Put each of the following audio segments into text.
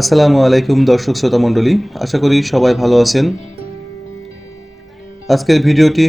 আসসালামু আলাইকুম দর্শক শ্রোতা মণ্ডলী, আশা করি সবাই ভালো আছেন। আজকের ভিডিওটি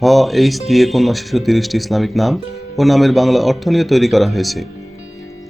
হ এইচ দিয়ে কন্যা শিশু তিরিশটি ইসলামিক নাম ও নামের বাংলা অর্থ নিয়ে তৈরি করা হয়েছে।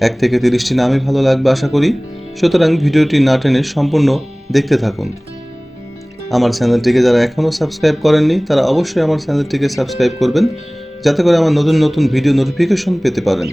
এক থেকে তিরিশটি নামই ভালো লাগবে আশা করি। সুতরাং ভিডিওটি না টেনে সম্পূর্ণ দেখতে থাকুন। আমার চ্যানেলটিকে যারা এখনও সাবস্ক্রাইব করেননি, তারা অবশ্যই আমার চ্যানেলটিকে সাবস্ক্রাইব করবেন, যাতে করে আমার নতুন নতুন ভিডিও নোটিফিকেশন পেতে পারেন।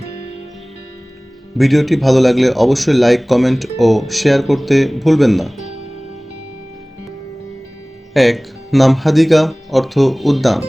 ভিডিওটি ভালো লাগলে অবশ্যই লাইক, কমেন্ট ও শেয়ার করতে ভুলবেন না। এক, নাম হাদিকা, অর্থ উদ্যান।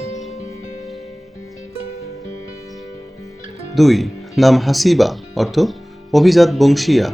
দুই, নাম হাসিবা, অর্থ অভিজাত বংশীয়া।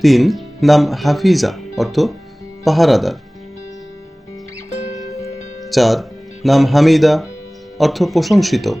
তিন, নাম হাফিজা, অর্থ পাহারাদার। চার, নাম হামিদা, অর্থ প্রশংসিত।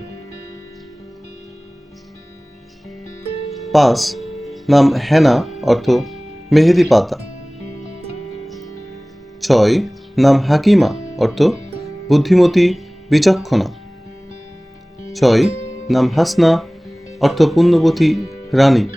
পাঁচ নাম হেনা, অর্থ মেহেদি পাতা। ছয়, নাম হাকিমা, অর্থ বুদ্ধিমতী বিচক্ষণা। ছয়, নাম হাসনা, অর্থ পুণ্যবতী রানী।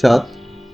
সাত,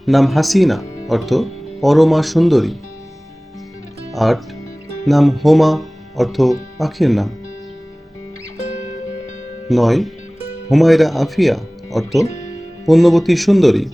নাম হাসিনা, অর্থ পরমা সুন্দরী। আট, নাম হোমা, অর্থ পাখির নাম। নয় হুমায়রা আফিয়া, অর্থ পণ্যবতী সুন্দরী।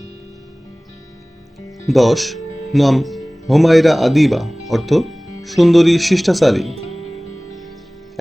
দশ, নাম হুমায়রা আদিবা, অর্থ সুন্দরী শিষ্টাচারী।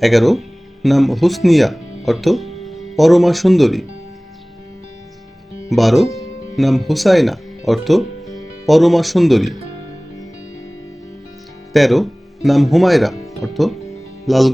এগারো, নাম হুসনিয়া, অর্থ পরমা সুন্দরী। বারো, নাম হুসাইনা, অর্থ পরমা সুন্দরী। তেরো, নাম হুমায়রা, অর্থ লাল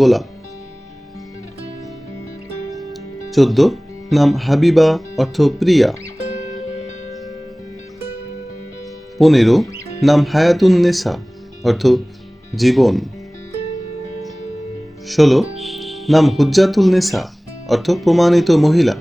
চোদ্দ, নাম হাবিবা অর্থ প্রিয়া। পনেরো, নাম হায়াতুন নেসা অর্থ জীবন। ষোলো, নাম হুজ্জাতুল নেসা অর্থ প্রমাণিত মহিলা।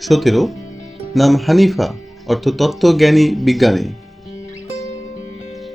সতেরো, নাম হানিফা অর্থ তত্ত্বজ্ঞানী বিজ্ঞানী।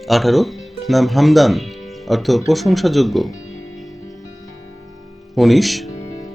আঠারো, নাম হামদান অর্থ প্রশংসাযোগ্য। উনিশ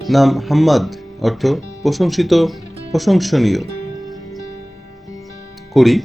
নাম হাম্মাদ, অর্থ প্রশংসিত, প্রশংসনীয়। কুড়ি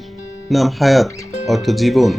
নাম হায়াত, অর্থ জীবন।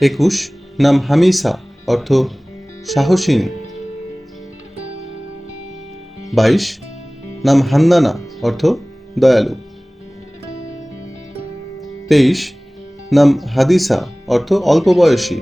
একুশ, নাম হামিসা, অর্থ সাহসিনী। বাইশ, নাম হান্নানা, অর্থ দয়ালু। তেইশ, নাম হাদিসা, অর্থ অল্প বয়সী।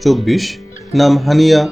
চব্বিশ, নাম হানিয়া,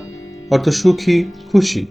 অর্থ সুখী, খুশি।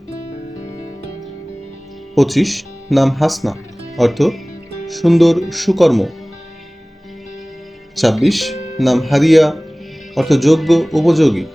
পঁচিশ, নাম হাসনা, অর্থ সুন্দর সুকর্ম। ছাব্বিশ, নাম হারিয়া, অর্থ যোগ্য উপযোগী।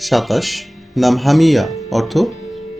সাতাশ, নাম হামিয়া, অর্থ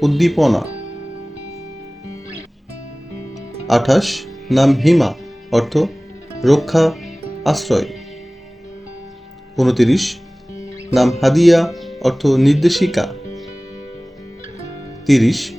উদ্দীপনা। আঠাশ, নাম হিমা, অর্থ রক্ষা, আশ্রয়। উনতিরিশ। নাম হাদিয়া, অর্থ নির্দেশিকা। তিরিশ।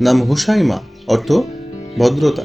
নাম হুসাইমা, অর্থ ভদ্রতা।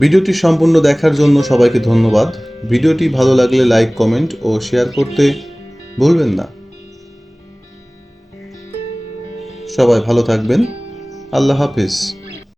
ভিডিওটি সম্পূর্ণ দেখার জন্য সবাইকে ধন্যবাদ। ভিডিওটি ভালো লাগলে লাইক, কমেন্ট ও শেয়ার করতে ভুলবেন না। সবাই ভালো থাকবেন। আল্লাহ হাফিজ।